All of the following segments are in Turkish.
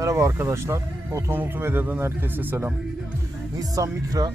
Merhaba arkadaşlar. Otomultimedya'dan herkese selam. Nissan Micra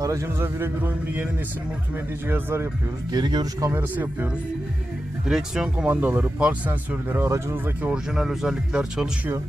aracınıza birebir uyumlu yeni nesil multimedya cihazlar yapıyoruz. Geri görüş kamerası yapıyoruz. Direksiyon kumandaları, park sensörleri, aracınızdaki orijinal özellikler çalışıyor.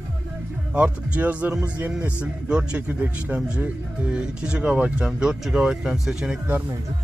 Artık cihazlarımız yeni nesil 4 çekirdek işlemci, e, 2 GB RAM, 4 GB RAM seçenekler mevcut.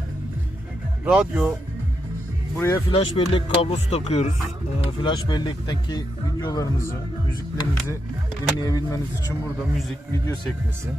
Radyo, Buraya flash bellek kablosu takıyoruz. Ee, Flash bellekteki videolarınızı, müziklerinizi dinleyebilmeniz için burada müzik, video sekmesi.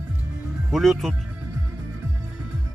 Bluetooth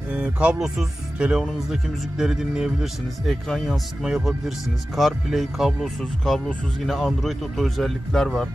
ee, kablosuz telefonunuzdaki müzikleri dinleyebilirsiniz. Ekran yansıtma yapabilirsiniz. CarPlay kablosuz, kablosuz yine Android Auto özellikler var.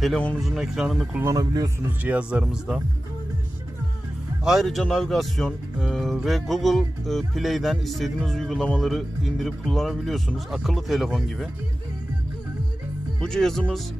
Telefonunuzun ekranını kullanabiliyorsunuz cihazlarımızda. Ayrıca navigasyon e, ve Google e, Play'den istediğiniz uygulamaları indirip kullanabiliyorsunuz. Akıllı telefon gibi. Bu cihazımız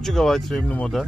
3 GB RAM'li model.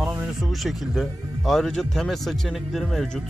Ana menüsü bu şekilde. Ayrıca tema seçenekleri mevcut.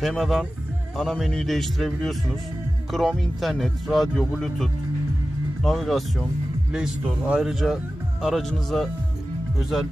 Temadan ana menüyü değiştirebiliyorsunuz. Chrome internet, radyo, bluetooth, navigasyon, Play Store. Ayrıca aracınıza özel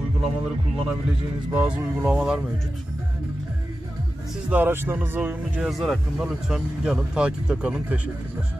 uygulamaları kullanabileceğiniz bazı uygulamalar mevcut. Siz de araçlarınızla uyumlu cihazlar hakkında lütfen bilgi alın. Takipte kalın. Teşekkürler.